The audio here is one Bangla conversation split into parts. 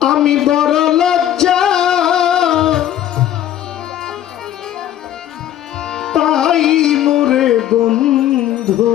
আমি বড় লজ্জা। পাই মোরে বন্ধু।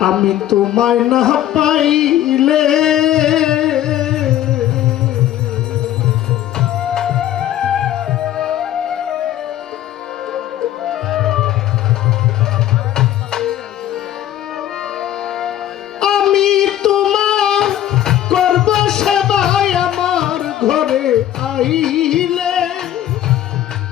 আমি তোমায় না পাইলে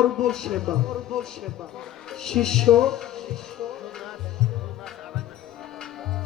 করব সেবা শিষ্য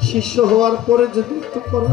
শিষ্য হওয়ার পরে যদি একটু করো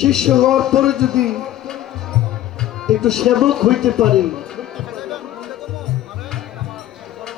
শিষ্য হওয়ার পরে যদি একটু সেবক হইতে পারি।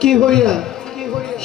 কি হইয়া?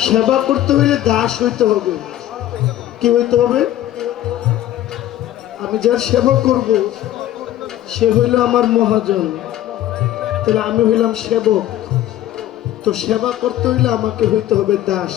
সেবা করতে হইলে দাস হইতে হবে। কি হইতে হবে? আমি যার সেবা করব, সে হইল আমার মহাজন। তাহলে আমি হইলাম সেবক। তো সেবা করতে হইলে আমাকে হইতে হবে দাস।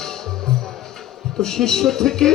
তো শিষ্য থেকে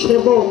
সেবক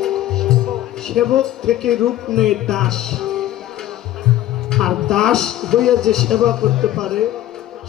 সেবক থেকে রূপ নেই দাস। আর দাস হইয়া যে সেবা করতে পারে,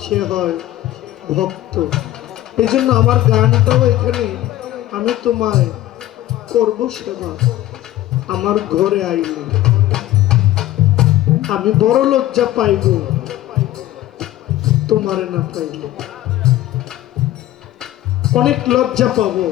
সে হয় ভক্ত। এই জন্য আমার গানটাও এখানে আমি তোমায় করব সেবা। আমার ঘরে আইলে আমি বড় লজ্জা পাইব, তোমারে না পাইলে। অনেক লজ্জা পাবো।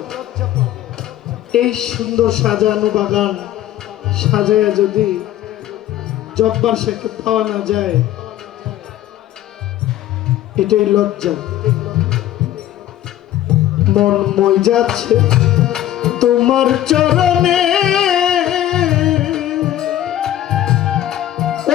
এই সুন্দর সাজানো বাগান সাজায়া যদি জব্বার শেখে পাওয়া না যায়, এটাই লজ্জা। মন মই যাচ্ছে তোমার চরণে।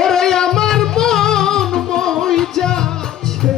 ওরে আমার মন মই যাচ্ছে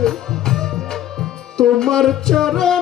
তোমার চরণে।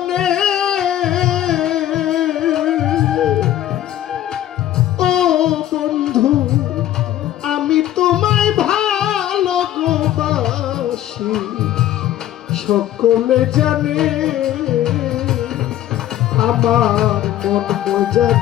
মন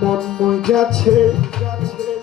মন বোঝাচ্ছে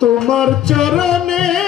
তোমার চরণে।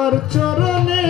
তোমার চরণে।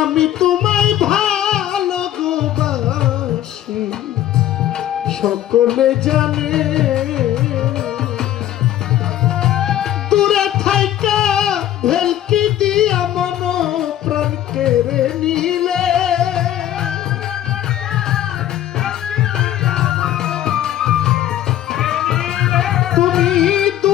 আমি তোমায় ভালোবাসি। সকলে জানে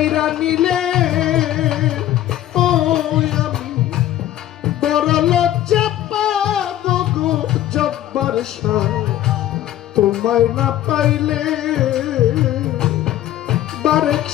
মাইরা নিলে ও আমি বড় লজ্জা পাবো গো জব্বার তোমায় না পাইলে বারেক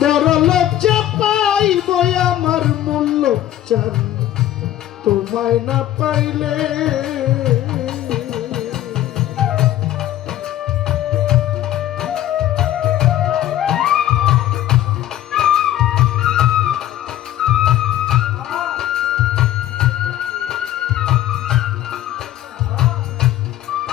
বড় লজ্জা পাইব আমার মূল্য চান তোমায় না পাইলে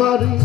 বাড়ি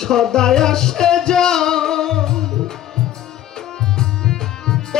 সদাই আসে যাও।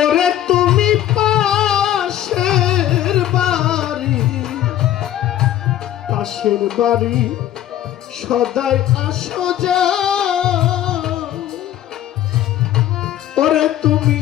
ওরে তুমি পাশের বাড়ি পাশের বাড়ি সদাই আসো যাও। ওরে তুমি,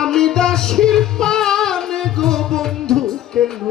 আমি দাসীর পানে গো বন্ধু, কেন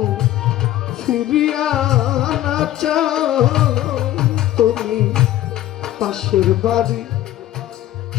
ফিরিয়া না চাও? পাশের বাড়ি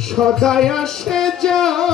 সদাই আসে যাও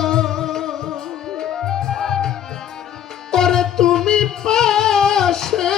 ওরে তুমি পাশের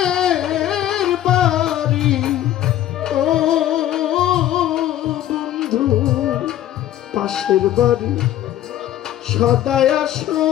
বাড়ি। ও বন্ধু, পাশের বাড়ি সদাই আসো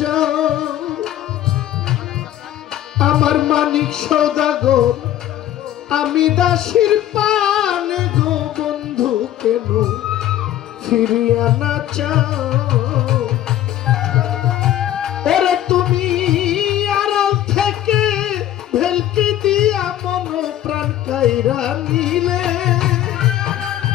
যাও আমার মানিক সদাগর, আমি দাসির পানে কেন ফিরিয়া না চাও।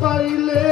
পাইলে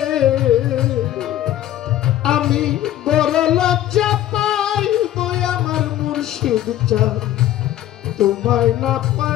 আমি বড় লজ্জা পাই বই আমার মুর্শিদ চাই তোমায় না পাইলে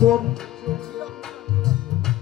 যৌবন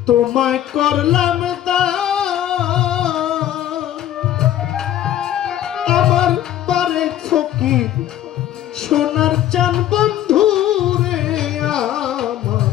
তোমায় করলাম। আমার পারে ফকির সোনার চান বন্ধু রে আমার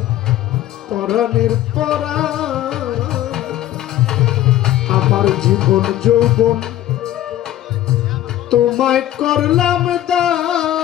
পরাণের পরা। আমার জীবন যৌবন তোমায় করলাম দান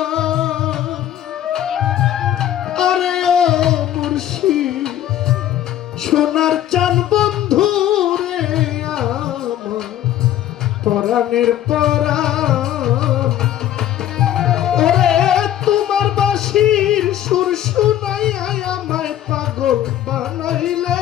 প্রাণের পরা ওরে, তোমার বাসির সুর শুনাই আমায় পাগল বানাইলে।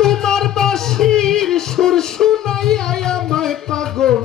তোমার বাসির সুর শুনাই আমায় পাগল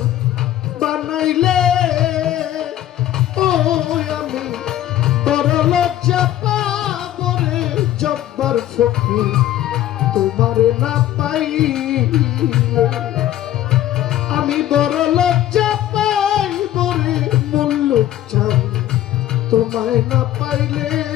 বানাইলে। ও আমি বড় লজ্জা সখী তোমারে না পাই আমি বড় লজ্জা পাই বলে মূল লজ্জা তোমায় না পাইলে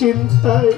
চিন্তায়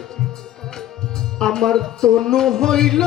আমার তনু হইল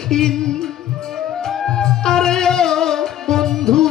ক্ষীণ। আরে বন্ধু,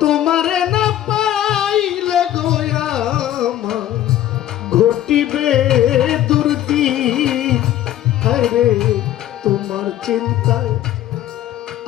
তোমারে না পাইলে গোয়া ঘটিবে দুর্দিন আরে তোমার চিন্তায়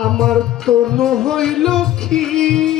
আমার তনু হইল ক্ষীণ।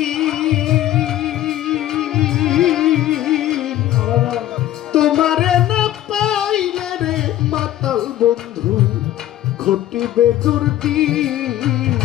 ঘটিবে দুর্দিন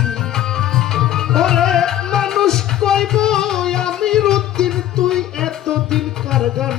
ওরে মানুষ কইব আমি তুই এতদিন কার গান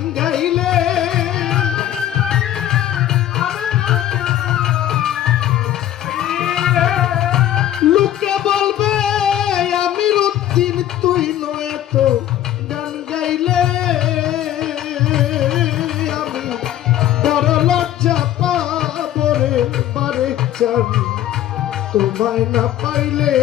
তোমায় না পাইলে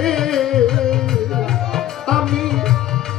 আমি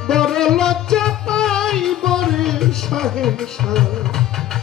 বড় লজ্জা পাই বরে সাহেব।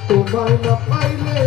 তোমায় না পাইলে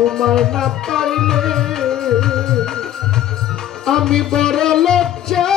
তোমায় না পাইলে আমি বড় লজ্জা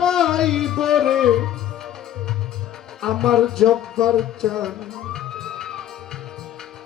পাইব রে। আমার জব্বার চান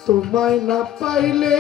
তোমায় না পাইলে